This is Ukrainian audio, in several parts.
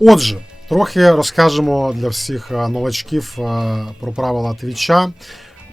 Отже, трохи розкажемо для всіх е, новачків е, про правила Твіча.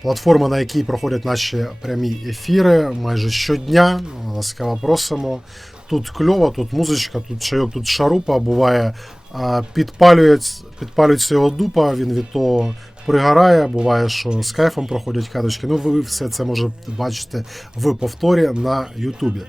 Платформа, на якій проходять наші прямі ефіри майже щодня. Ласкаво просимо. Тут кльово, тут музичка, тут чайок, тут шарупа. Буває, е, підпалюють, підпалюється його дупа, він від того пригорає. Буває, що з кайфом проходять каточки. Ну, ви все це можете бачити в повторі на Ютубі.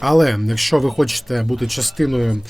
Але якщо ви хочете бути частиною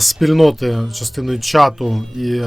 спільноти, частиною чату і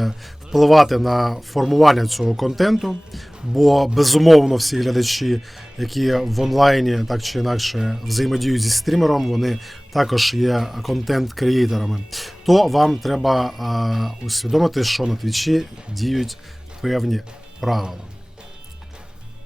впливати на формування цього контенту, бо безумовно всі глядачі, які в онлайні так чи інакше взаємодіють зі стрімером, вони також є контент-креаторами, то вам треба а, усвідомити, що на твічі діють певні правила.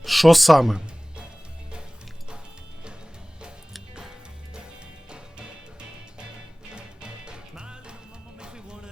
Що саме?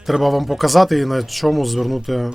Треба вам показати і на чому звернути,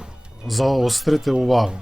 заострити увагу.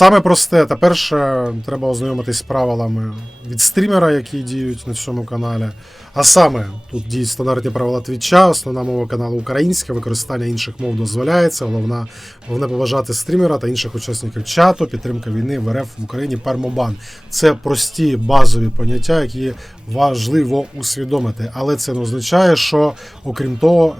Саме просте та перше, треба ознайомитись з правилами від стрімера, які діють на цьому каналі. А саме тут діють стандартні правила твіча, основна мова каналу українська, використання інших мов дозволяється. Головна, головне поважати стрімера та інших учасників чату, підтримка війни в РФ в Україні, пермобан. Це прості базові поняття, які важливо усвідомити. Але це не означає, що окрім того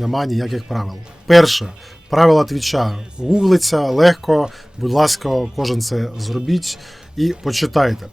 немає ніяких правил. Перше. Правила твіча гуглиться легко, будь ласка, кожен це зробіть і почитайте.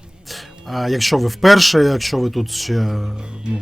А якщо ви вперше, якщо ви тут ще ну,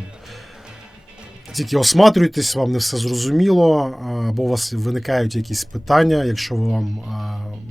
тільки осматрюєтесь, вам не все зрозуміло, або у вас виникають якісь питання, якщо ви вам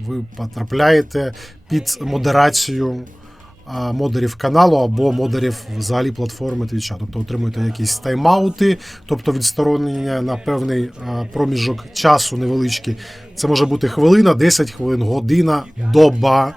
ви потрапляєте під модерацію модерів каналу або модерів взагалі платформи Твіча. Тобто отримуєте якісь тайм-аути, тобто відсторонення на певний проміжок часу невеличкий. Це може бути хвилина, 10 хвилин, година, доба.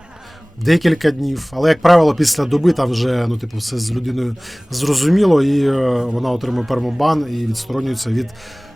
Декілька днів, але як правило, після доби там вже ну, типу, все з людиною зрозуміло, і е, вона отримує пермобан і відсторонюється від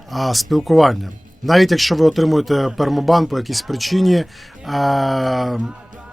а, спілкування. Навіть якщо ви отримуєте пермобан по якійсь причині, а,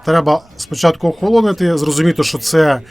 треба спочатку охолонити, зрозуміти, що це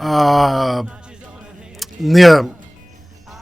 а, не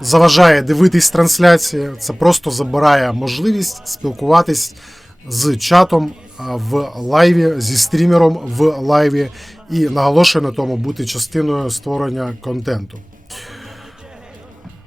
заважає дивитись трансляції, це просто забирає можливість спілкуватись з чатом в лайві, зі стрімером в лайві, і наголошує на тому бути частиною створення контенту.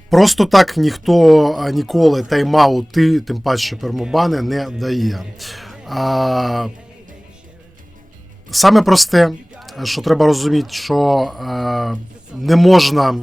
Просто так ніхто ніколи тайм-аути, тим паче пермобани, не дає. А, Саме просте, що треба розуміти, що е, не можна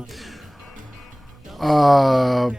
е,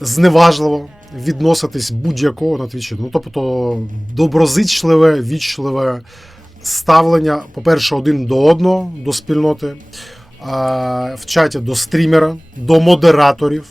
зневажливо відноситись будь-якого на твічі. Ну, тобто доброзичливе, вічливе ставлення, по-перше, один до одного, до спільноти, е, в чаті до стрімера, до модераторів.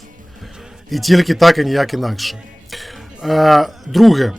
І тільки так і ніяк інакше. Е, друге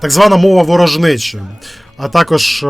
так звана мова ворожнечі, а також е,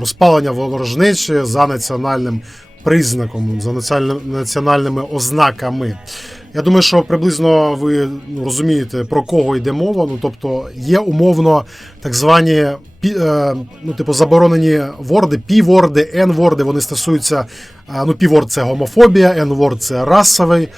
розпалення ворожнечі за національним признаком, за національними ознаками. Я думаю, що приблизно ви розумієте, про кого йде мова. Ну, тобто є умовно так звані е, ну, типу, заборонені ворди, пі-ворди, ен-ворди, вони стосуються. Е, ну, пі-ворд це гомофобія, ен-ворд це расовий,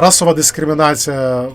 расова дискримінація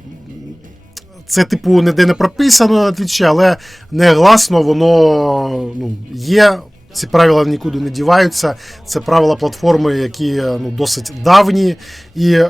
це, типу, ніде не прописано на твічі, але негласно воно ну, є. Ці правила нікуди не діваються. Це правила платформи, які ну, досить давні, і е,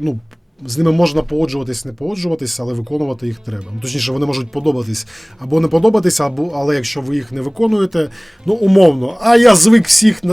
ну, з ними можна погоджуватись, не погоджуватись, але виконувати їх треба. Ну, Точніше, вони можуть подобатись або не подобатись, або але якщо ви їх не виконуєте, ну умовно. А я звик всіх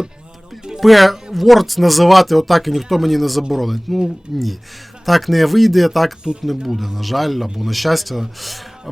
P-word називати отак, і ніхто мені не заборонить. Ну ні так не вийде, так тут не буде, на жаль, або на щастя.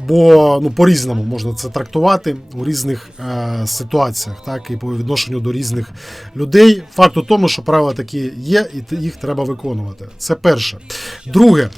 Бо ну, по-різному можна це трактувати у різних е, ситуаціях, так, і по відношенню до різних людей. Факт у тому, що правила такі є, і їх треба виконувати. Це перше. Друге.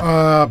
Е,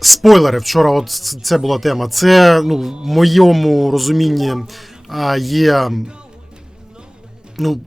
Спойлери, вчора от це була тема. Це ну, в моєму розумінні є ну,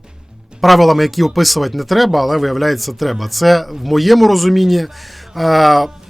правилами, які описувати не треба, але виявляється, треба. Це в моєму розумінні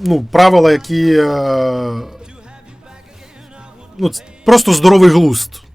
ну, правила, які е, ну, просто здоровий глузд.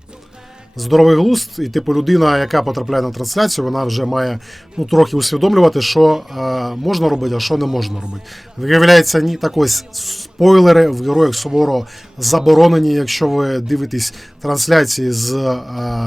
Здоровий глузд, і типу людина, яка потрапляє на трансляцію, вона вже має ну, трохи усвідомлювати, що е, можна робити, а що не можна робити. Виявляється, ні, так ось спойлери в героях Суворо заборонені, якщо ви дивитесь трансляції з е,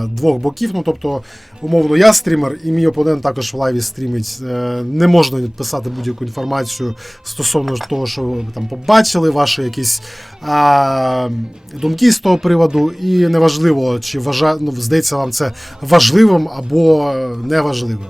двох боків. Ну тобто, умовно, я стрімер, і мій опонент також в лайві стрімить. Е, не можна писати будь-яку інформацію стосовно того, що ви там побачили, ваші якісь а, думки з того приводу, і неважливо, чи ну, здається вам це важливим або неважливим.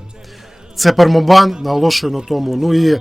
Це пермобан, наголошую на тому. Ну і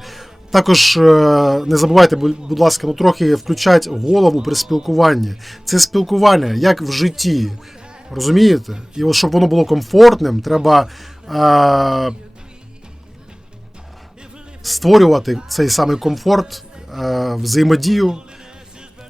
також е, не забувайте, будь ласка, ну трохи включать голову при спілкуванні. Це спілкування, як в житті. Розумієте? І от, щоб воно було комфортним, треба е, створювати цей самий комфорт, е, взаємодію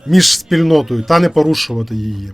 між спільнотою та не порушувати її.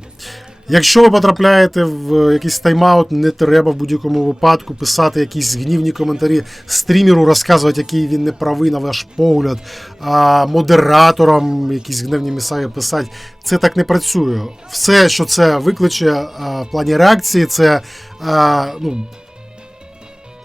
Якщо ви потрапляєте в якийсь тайм-аут, не треба в будь-якому випадку писати якісь гнівні коментарі стрімеру, розказувати, який він не правий, на ваш погляд, а модераторам якісь гневні месаї писати. Це так не працює. Все, що це викличе а, в плані реакції, це а, ну,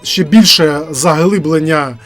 ще більше заглиблення.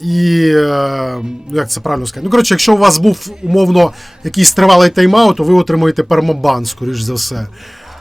І е, як це правильно сказати? Ну, коротше, якщо у вас був умовно якийсь тривалий тайм-аут, то ви отримуєте пермобан, скоріш за все.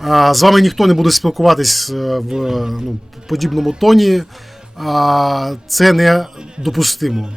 А, З вами ніхто не буде спілкуватись е, в ну, подібному тоні. А, Це не допустимо.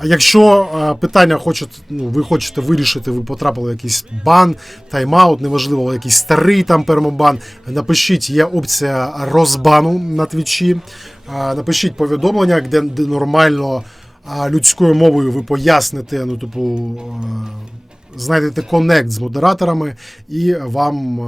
А якщо а, питання хочете, ну, ви хочете вирішити, ви потрапили в якийсь бан, тайм-аут, неважливо, якийсь старий там пермобан, напишіть, є опція розбану на твічі. А, напишіть повідомлення, де, де нормально а, людською мовою ви поясните, ну, типу, а, знайдете коннект з модераторами, і вам,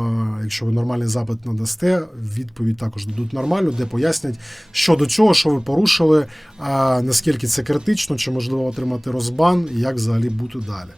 якщо ви нормальний запит надасте, відповідь також дадуть нормально, де пояснять, що до чого, що ви порушили, а, наскільки це критично, чи можливо отримати розбан, і як взагалі бути далі.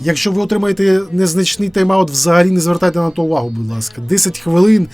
Якщо ви отримаєте незначний тайм-аут, взагалі не звертайте на то увагу, будь ласка. 10 хвилин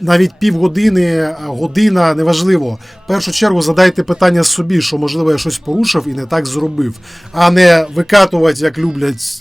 навіть півгодини, година, неважливо. В першу чергу задайте питання собі, що можливо я щось порушив і не так зробив, а не викатувати, як люблять.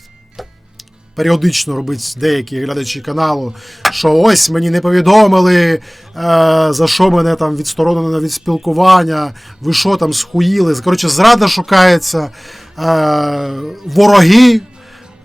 Періодично робить деякі глядачі каналу, що ось мені не повідомили, е, за що мене там відсторонено від спілкування, ви що там схуїли. Коротше, зрада шукається, е, вороги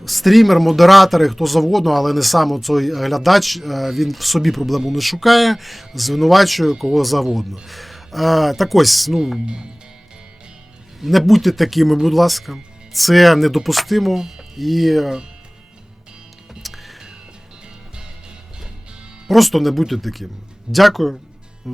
стрімер, модератори, хто завгодно, але не сам цей глядач, е, він в собі проблему не шукає, звинувачує кого завгодно. Е, так ось, ну не будьте такими, будь ласка, це недопустимо і. е, Просто не будьте такими. Дякую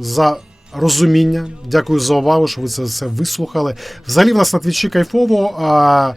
за розуміння, дякую за увагу, що ви це все вислухали. Взагалі, в нас на твічі кайфово. А,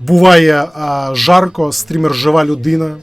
Буває а, жарко, стрімер жива людина.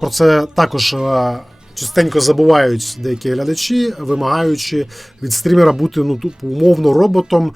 Про це також а, частенько забувають деякі глядачі, вимагаючи від стрімера бути ну, тупо умовно роботом,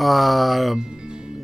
а,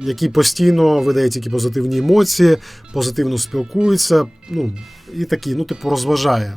який постійно видає тільки позитивні емоції, позитивно спілкується. Ну, і такий, ну, типу, розважає.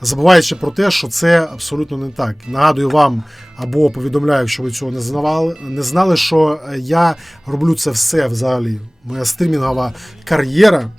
Забуваючи про те, що це абсолютно не так. Нагадую вам або повідомляю, якщо ви цього не знавали, не знали, що я роблю це все взагалі. Моя стрімінгова кар'єра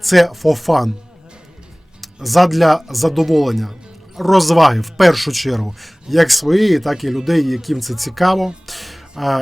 це for fun. Задля задоволення, розваги в першу чергу, як своєї, так і людей, яким це цікаво.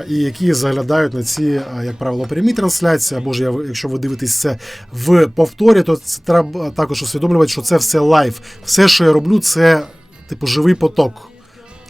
І які заглядають на ці, як правило, прямі трансляції, або ж я- якщо ви дивитесь це в повторі, то це треба також усвідомлювати, що це все лайв. Все, що я роблю, це типу живий поток.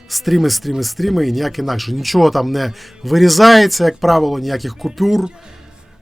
Стріми, стріми, стріми і ніяк інакше. Нічого там не вирізається, як правило, ніяких купюр.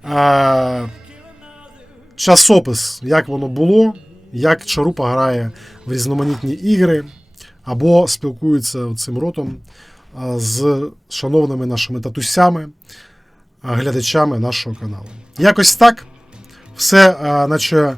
А, часопис, як воно було, як Чарупа грає в різноманітні ігри, або спілкується цим ротом з шановними нашими татусями, глядачами нашого каналу. Якось так. Все, наче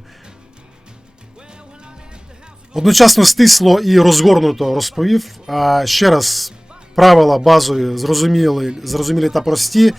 одночасно стисло і розгорнуто розповів. А ще раз, правила базові, зрозумілі, зрозумілі та прості.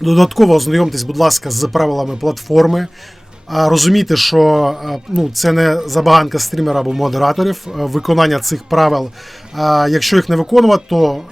Додатково ознайомтесь, будь ласка, з правилами платформи. А, Розумійте, що ну, це не забаганка стрімера або модераторів виконання цих правил. Якщо їх не виконувати, то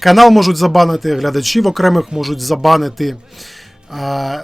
канал можуть забанити, глядачів окремих можуть забанити.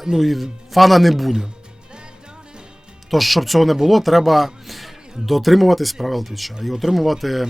Ну і фана не буде. Тож, щоб цього не було, треба дотримуватись правил твіча і отримувати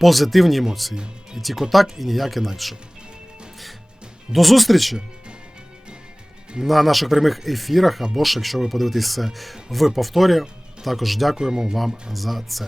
позитивні емоції. І тільки так, і ніяк інакше. До зустрічі на наших прямих ефірах, або ж якщо ви подивитесь в повторі, також дякуємо вам за це.